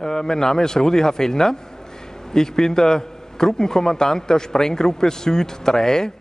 äh, mein Name ist Rudi Hafellner. Ich bin der Gruppenkommandant der Sprenggruppe Süd 3.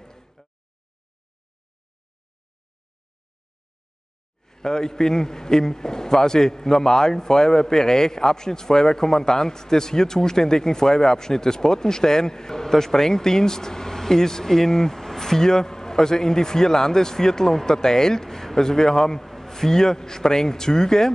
Äh, ich bin im quasi normalen Feuerwehrbereich Abschnittsfeuerwehrkommandant des hier zuständigen Feuerwehrabschnittes Bottenstein. Der Sprengdienst ist in vier, also in die vier Landesviertel unterteilt. Also wir haben vier Sprengzüge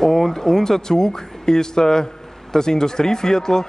und unser Zug ist äh, das Industrieviertel,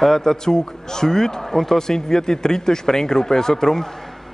äh, der Zug Süd und da sind wir die dritte Sprenggruppe, also drum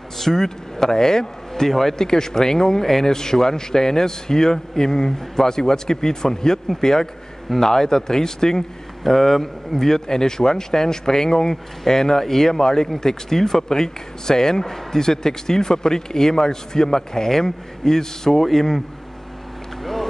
Süd 3. Die heutige Sprengung eines Schornsteines hier im quasi Ortsgebiet von Hirtenberg nahe der Tristing ähm, wird eine Schornsteinsprengung einer ehemaligen Textilfabrik sein. Diese Textilfabrik, ehemals Firma Keim, ist so im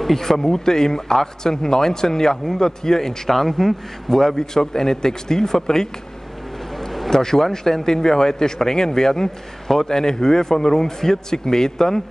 ich vermute im 18., 19. Jahrhundert hier entstanden, war wie gesagt eine Textilfabrik. Der Schornstein, den wir heute sprengen werden, hat eine Höhe von rund 40 Metern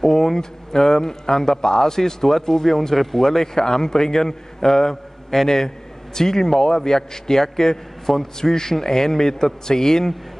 und ähm, an der Basis, dort wo wir unsere Bohrlöcher anbringen, äh, eine Ziegelmauerwerkstärke von zwischen 1,10 Meter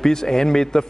bis 1,40 Meter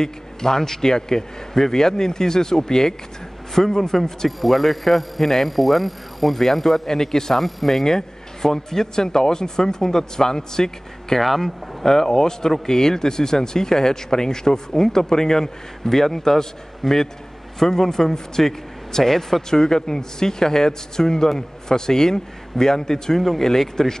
Wandstärke. Wir werden in dieses Objekt 55 Bohrlöcher hineinbohren und werden dort eine Gesamtmenge von 14.520 Gramm äh, Austrogel, das ist ein Sicherheitssprengstoff, unterbringen, werden das mit 55 zeitverzögerten Sicherheitszündern versehen, werden die Zündung elektrisch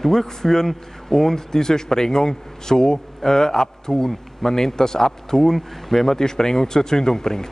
durchführen und diese Sprengung so äh, abtun. Man nennt das Abtun, wenn man die Sprengung zur Zündung bringt.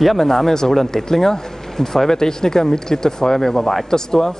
Ja, mein Name ist Roland Dettlinger, bin Feuerwehrtechniker, Mitglied der Feuerwehr Oberwaltersdorf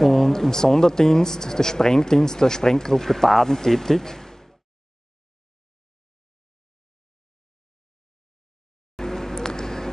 und im Sonderdienst des Sprengdienstes der Sprenggruppe Baden tätig.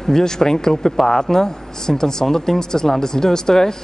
Wir Sprenggruppe Baden sind ein Sonderdienst des Landes Niederösterreich.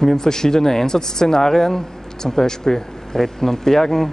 Wir haben verschiedene Einsatzszenarien, zum Beispiel Retten und Bergen,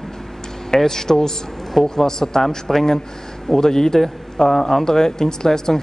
Eisstoß, Hochwasser, Dammsprengen oder jede äh, andere Dienstleistung.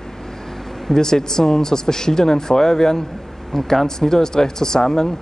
Wir setzen uns aus verschiedenen Feuerwehren in ganz Niederösterreich zusammen.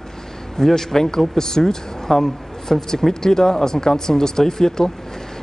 Wir Sprenggruppe Süd haben 50 Mitglieder aus dem ganzen Industrieviertel.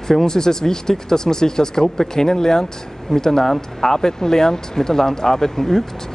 Für uns ist es wichtig, dass man sich als Gruppe kennenlernt, miteinander arbeiten lernt, miteinander arbeiten übt,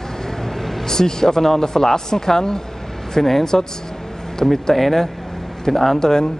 sich aufeinander verlassen kann für den Einsatz, damit der eine den anderen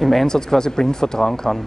im Einsatz quasi blind vertrauen kann.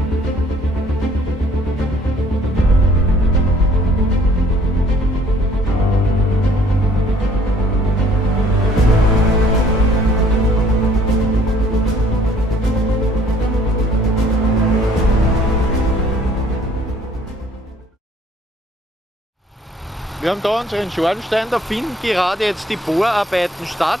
Wir haben da unseren Schornstein, da finden gerade jetzt die Bohrarbeiten statt.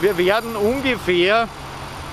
Wir werden ungefähr,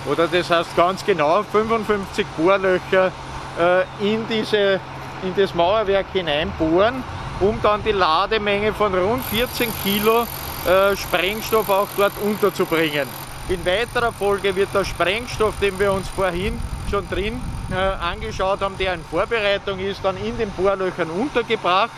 oder das heißt ganz genau, 55 Bohrlöcher äh, in, diese, in das Mauerwerk hineinbohren. um dann die Lademenge von rund 14 Kilo äh, Sprengstoff auch dort unterzubringen. In weiterer Folge wird der Sprengstoff, den wir uns vorhin schon drin äh, angeschaut haben, der in Vorbereitung ist, dann in den Bohrlöchern untergebracht,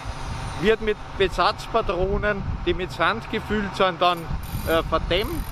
wird mit Besatzpatronen, die mit Sand gefüllt sind, dann äh, verdämmt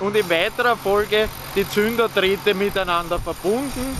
und in weiterer Folge die Zündertritte miteinander verbunden.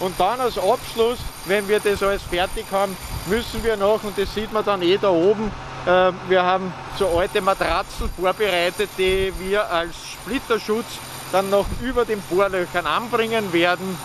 Und dann als Abschluss, wenn wir das alles fertig haben, müssen wir noch, und das sieht man dann eh da oben, äh, wir haben so alte Matratzen vorbereitet, die wir als Splitterschutz dann noch über den Bohrlöchern anbringen werden,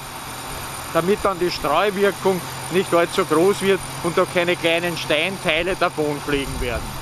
damit dann die Streuwirkung nicht allzu groß wird und da keine kleinen Steinteile davonfliegen werden.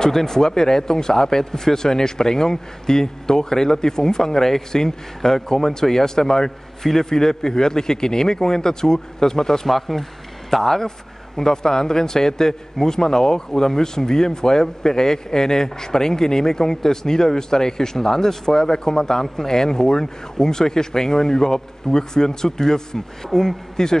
Zu den Vorbereitungsarbeiten für so eine Sprengung, die doch relativ umfangreich sind, äh, kommen zuerst einmal viele, viele behördliche Genehmigungen dazu, dass man das machen darf. Und auf der anderen Seite muss man auch oder müssen wir im Feuerbereich eine Sprenggenehmigung des niederösterreichischen Landesfeuerwehrkommandanten einholen, um solche Sprengungen überhaupt durchführen zu dürfen. Um diese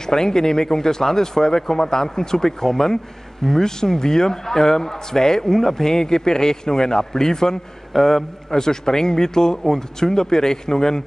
Sprenggenehmigung des Landesfeuerwehrkommandanten zu bekommen, müssen wir äh, zwei unabhängige Berechnungen abliefern, äh, also Sprengmittel- und Zünderberechnungen,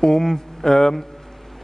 um äh,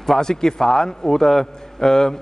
quasi Gefahren oder ähm,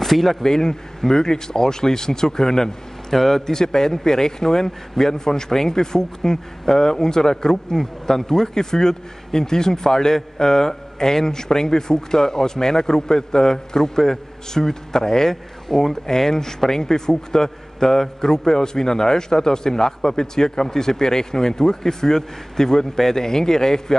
Fehlerquellen möglichst ausschließen zu können. Äh, diese beiden Berechnungen werden von Sprengbefugten äh, unserer Gruppen dann durchgeführt. In diesem Falle äh, ein Sprengbefugter aus meiner Gruppe, der Gruppe Süd 3 und ein Sprengbefugter der Gruppe aus Wiener Neustadt, aus dem Nachbarbezirk, haben diese Berechnungen durchgeführt. Die wurden beide eingereicht. Wir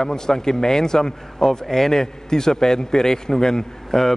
haben uns dann gemeinsam auf eine dieser beiden Berechnungen äh,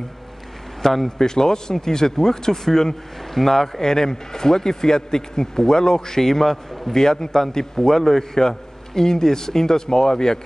dann beschlossen, diese durchzuführen. Nach einem vorgefertigten Bohrlochschema werden dann die Bohrlöcher in das, in das Mauerwerk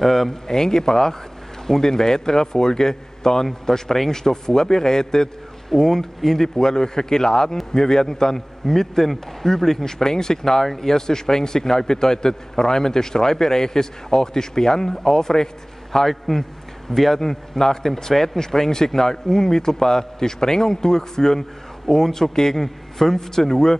äh, eingebracht und in weiterer Folge dann der Sprengstoff vorbereitet und in die Bohrlöcher geladen. Wir werden dann mit den üblichen Sprengsignalen, erstes Sprengsignal bedeutet Räumen des Streubereiches, auch die Sperren aufrecht halten, werden nach dem zweiten Sprengsignal unmittelbar die Sprengung durchführen und so gegen 15 Uhr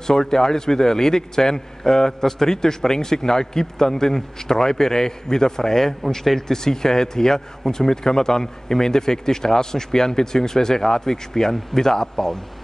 sollte alles wieder erledigt sein. Äh, das dritte Sprengsignal gibt dann den Streubereich wieder frei und stellt die Sicherheit her und somit können wir dann im Endeffekt die Straßensperren bzw. Radwegsperren wieder abbauen.